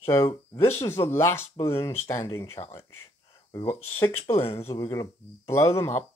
So this is the last balloon standing challenge. We've got six balloons and we're going to blow them up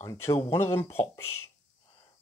until one of them pops.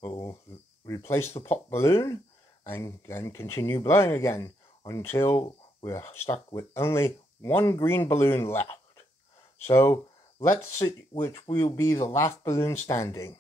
We'll replace the pop balloon and then continue blowing again until we're stuck with only one green balloon left. So let's see which will be the last balloon standing.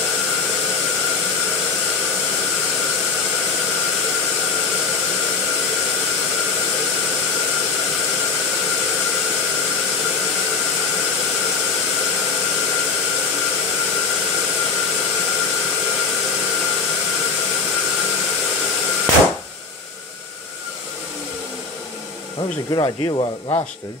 That was a good idea while it lasted.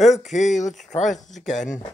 Okay, let's try this again.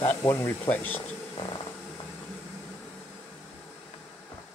That one replaced.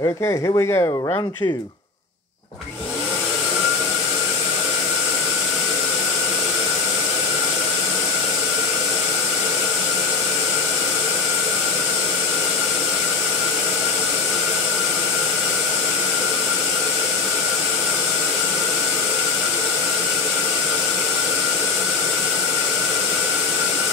Okay, here we go, round two.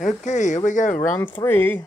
Okay, here we go, round three.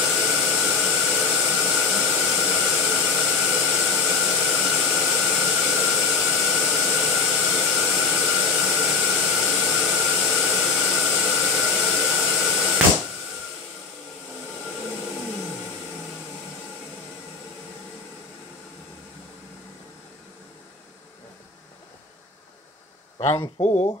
Round four.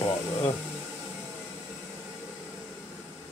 Bother.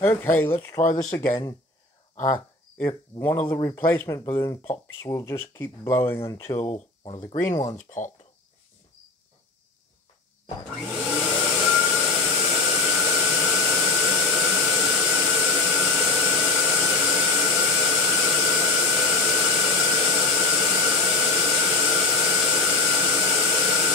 Okay, let's try this again. Uh, if one of the replacement balloon pops, we'll just keep blowing until one of the green ones pop.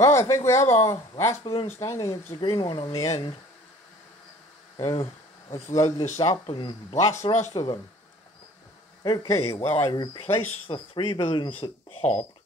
Well, I think we have our last balloon standing. It's the green one on the end. Let's load this up and blast the rest of them. Okay, well, I replaced the three balloons that popped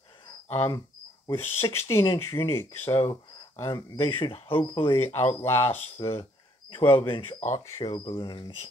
um, with 16 inch unique. So um, they should hopefully outlast the 12 inch art show balloons.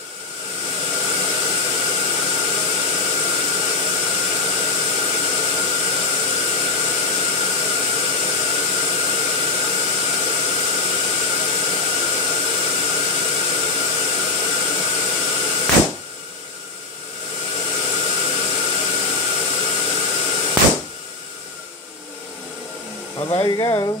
Well, there you go.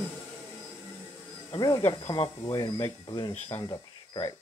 I really got to come up with a way to make the balloon stand up straight.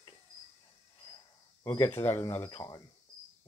We'll get to that another time.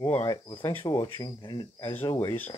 Alright, well thanks for watching, and as always,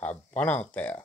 have fun out there.